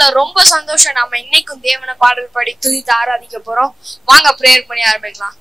ஆண்டவர்ல ரொம்ப சந்தோஷம். நாம இன்னைக்கும் தேவனை பாடல் பாடி துதித்து ஆராதிக்க போறோம். வாங்க ப்ரேயர் பண்ணி ஆரம்பிக்கலாம்.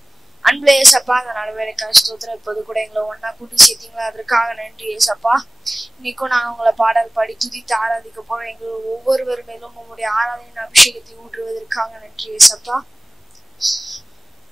அன்புல ஏசப்பா அந்த நடுவேலைக்காக ஸ்தோத்திரம். இப்போது கூட எங்களை ஒன்னா கூட்டி சேர்த்தீங்களா? அதற்காக நன்றி ஏசப்பா இன்னைக்கும் நாங்க உங்களை பாடல் பாடி துதித்து ஆராதிக்க போறோம். எங்கள் ஒவ்வொருவர் மேலும் உங்களுடைய ஆராதனை அபிஷேகத்தை ஊற்றுவதற்காக நன்றி ஏசப்பா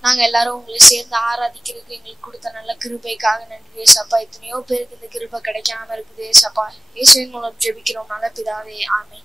நாங்க எல்லாரும் உங்களை சேர்ந்து ஆராதிக்கிறதுக்கு எங்களுக்கு கொடுத்த நல்ல கிருபைக்காக நன்றி ஏசப்பா எத்தனையோ பேருக்கு இந்த கிருபை கிடைக்காம இருக்குது ஏசப்பா இயேசுவின் மூலம் ஜெபிக்கிறோம். நல்ல பிதாவே ஆமே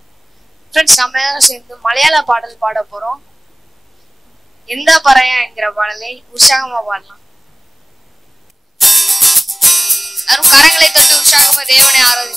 ஃப்ரெண்ட்ஸ் நம்ம சேர்ந்து மலையாள பாடல் பாட போகிறோம் எந்த பறையா என்கிற பாடலை உற்சாகமா பாடலாம். எல்லாரும் கரங்களை தட்டு உற்சாகமா தேவனை ஆராதி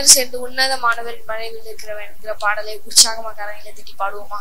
எல்லாரும் சேர்ந்து உன்னத மாணவரின் மனைவில் இருக்கிறவன் என்கிற பாடலை உற்சாகமாக திட்டி பாடுவோமா?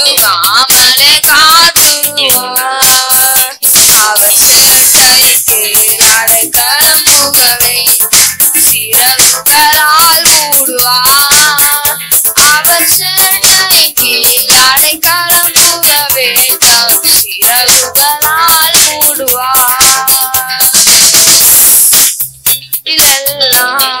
now.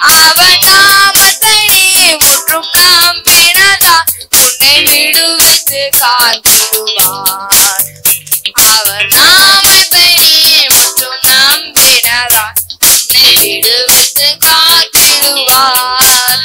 அவன் நாமத்தை நீ முற்றும் நம்பினதா உன்னை விடுவித்து காத்திடுவார். அவர் நாமத்தை நீ முற்றும் நம்பினதா உன்னை விடுவித்து காத்திடுவார்.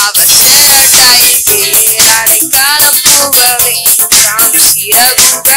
அவர் சேட்டையின் கீழ் அடைக்கலம் புகவே தாம் சிறகுகளால்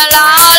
Hello.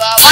love.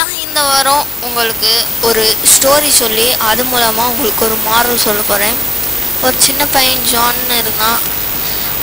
நான் இந்த வாரம் உங்களுக்கு ஒரு ஸ்டோரி சொல்லி அது மூலமாக உங்களுக்கு ஒரு மாரல் சொல்ல போகிறேன் ஒரு சின்ன பையன் ஜான்னு இருந்தான்.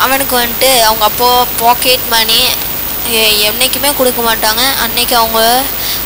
அவனுக்கு வந்துட்டு அவங்க அப்பா பாக்கெட் மணி என்றைக்குமே கொடுக்க மாட்டாங்க. அன்னைக்கு அவங்க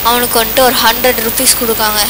அவனுக்கு வந்துட்டு ஒரு ஹண்ட்ரட் ருபீஸ் கொடுக்காங்க.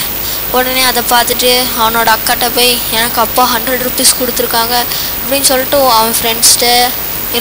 உடனே அதை பார்த்துட்டு அவனோட அக்காட்ட போய் எனக்கு அப்பா ஹண்ட்ரட் ருபீஸ் கொடுத்துருக்காங்க. அப்படின்னு சொல்லிட்டு அவன் ஃப்ரெண்ட்ஸ்கிட்ட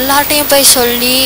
எல்லார்ட்டையும் போய் சொல்லி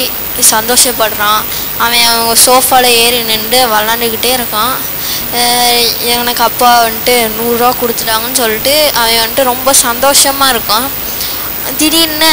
சந்தோஷப்படுறான். அவன் அவங்க சோஃபாவில் ஏறி நின்று விளாண்டுக்கிட்டே இருக்கான். எனக்கு அப்பா வந்துட்டு நூறுரூவா கொடுத்துட்டாங்கன்னு சொல்லிட்டு அவன் வந்துட்டு ரொம்ப சந்தோஷமாக இருக்கான். திடீர்னு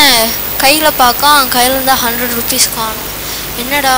கையில் பார்க்க அவன் கையில் இருந்தால் ஹண்ட்ரட் ருபீஸ் காணும். என்னடா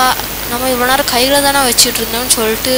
நம்ம இவ்வளோ நேரம் கையில் தானே வச்சுட்டு இருந்தோம்னு சொல்லிட்டு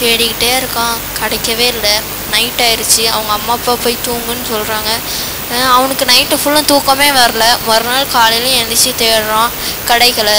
தேடிக்கிட்டே இருக்கான். கிடைக்கவே இல்லை. நைட் ஆயிடுச்சு அவங்க அம்மா அப்பா போய் தூங்குன்னு சொல்கிறாங்க அவனுக்கு நைட்டு ஃபுல்லும் தூக்கமே வரல. மறுநாள் காலையில் எழுந்திரிச்சி தேடுறான் கிடைக்கல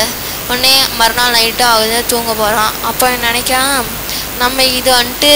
உடனே மறுநாள் நைட்டு ஆகுது தூங்க போகிறான் அப்போ நினைக்கிறான் நம்ம இது வந்துட்டு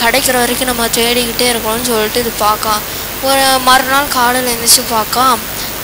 கிடைக்கிற வரைக்கும் நம்ம தேடிக்கிட்டே இருக்கணும்னு சொல்லிட்டு இது பார்க்கான் ஒரு மறுநாள் காலையில் எழுந்திரிச்சி பார்க்கா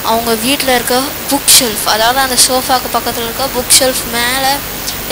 அவங்க வீட்டில் இருக்க புக் ஷெல்ஃப் அதாவது அந்த சோஃபாக்கு பக்கத்தில் இருக்க புக் ஷெல்ஃப் மேலே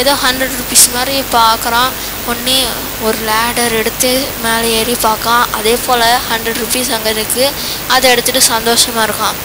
ஏதோ ஹண்ட்ரட் ருபீஸ் மாதிரி பார்க்குறான். உடனே ஒரு லேடர் எடுத்து மேலே ஏறி பார்க்கான். அதே போல் ஹண்ட்ரட் ருபீஸ் அங்கே இருக்குது அதை எடுத்துகிட்டு சந்தோஷமாக இருக்கான்.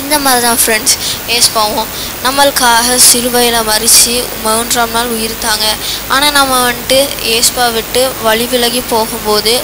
இந்த மாதிரி தான் ஃப்ரெண்ட்ஸ் ஏஸ்பாவும் நம்மளுக்காக சிலுவையில் மறித்து மூன்றாம் நாள் உயிர்த்தாங்க. ஆனால் நம்ம வந்துட்டு ஏஸ்பா விட்டு வழி விலகி போகும்போது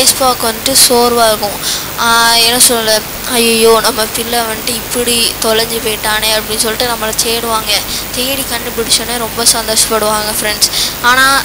ஏஸ்பாவுக்கு வந்துட்டு சோர்வாக இருக்கும். என்ன சொல்ல ஐயோ நம்ம பிள்ளை வந்துட்டு இப்படி தொலைஞ்சு போயிட்டானே அப்படின்னு சொல்லிட்டு நம்மளை தேடுவாங்க. தேடி கண்டுபிடிச்சோன்னே ரொம்ப சந்தோஷப்படுவாங்க ஃப்ரெண்ட்ஸ் ஆனால்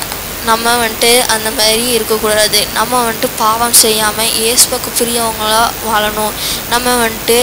நம்ம வந்துட்டு அந்த மாதிரி இருக்கக்கூடாது. நம்ம வந்துட்டு பாவம் செய்யாமல் ஏஸ்பாவுக்கு புரியவங்களாக வாழணும். நம்ம வந்துட்டு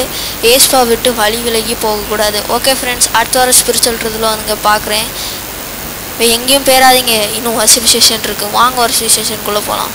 ஏஸ்பா விட்டு வழி விலகி போகக்கூடாது. ஓகே ஃப்ரெண்ட்ஸ் அடுத்த வாரம் ஸ்பிரிச்சுவல் இதில் வந்து பார்க்குறேன் இப்போ எங்கேயும் பேராதிங்க. இன்னும் வசி விசேஷன் இருக்குது வாங்க ஒரு விசேஷனுக்குள்ளே போகலாம்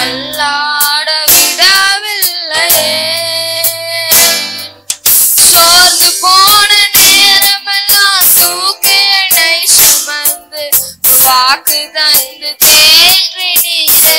அல்லாட விடவில்லையே. சோர்ந்து போன நேரமெல்லாம் தூக்கியடை சுமந்து வாக்கு தந்து தேற்றினியே.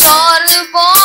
சோர்ந்து போன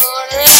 கோடி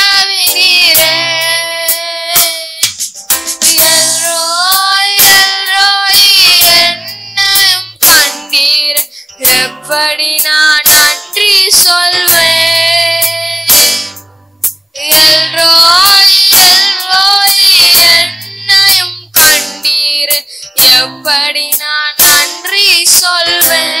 நன்றி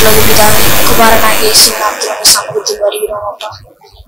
அன்பின் பிதாவே குமாரனாக இயேசு நாமத்தில் சமூகத்தில் வருகிறோம் அப்பா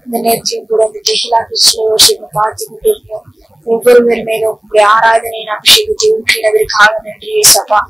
இந்த நேரத்தையும் கூட இந்த ஜெகிலா கிறிஸ்துவ பார்த்து கொண்டிருக்கோம் ஒவ்வொருவர் மேலும் உங்களுடைய ஆராதனையின் அபிஷேகத்தை ஊற்றினதற்காக நன்றி ஏசப்பா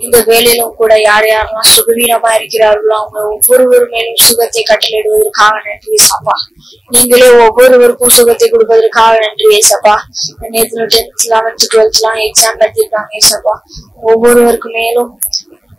இந்த வேலையிலும் கூட யார் யாரெல்லாம் சுகவீனமா இருக்கிறார்களோ அவங்க ஒவ்வொருவர் மேலும் சுகத்தை கட்டளையிடுவதற்காக நன்றி ஏசப்பா நீங்களே ஒவ்வொருவருக்கும் சுகத்தை கொடுப்பதற்காக நன்றி ஏசப்பா இந்த டென்த் லெவன்த் டுவெல்த் எல்லாம் எக்ஸாம் நடத்திருக்காங்க ஏசப்பா ஒவ்வொருவருக்கு மேலும்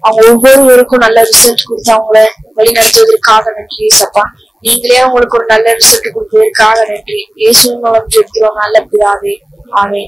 அவங்க ஒவ்வொருவருக்கும் நல்ல ரிசல்ட் கொடுத்து அவங்கள வழி நடத்துவதற்காக நன்றி சப்பா நீங்களே அவங்களுக்கு ஒரு நல்ல ரிசல்ட் கொடுப்பதற்காக நன்றி. இயேசுவின் மூலம் ஜெபிக்கிறோம். நல்ல பிதாவே. ஆமே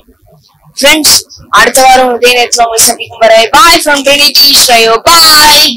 ஃப்ரெண்ட்ஸ் அடுத்த வாரம் இதே நேரத்துல உங்களை சந்திக்கும் வரை பாய் ஃப்ரம் ட்ரினிட்டி ஸ்ரயோ பாய்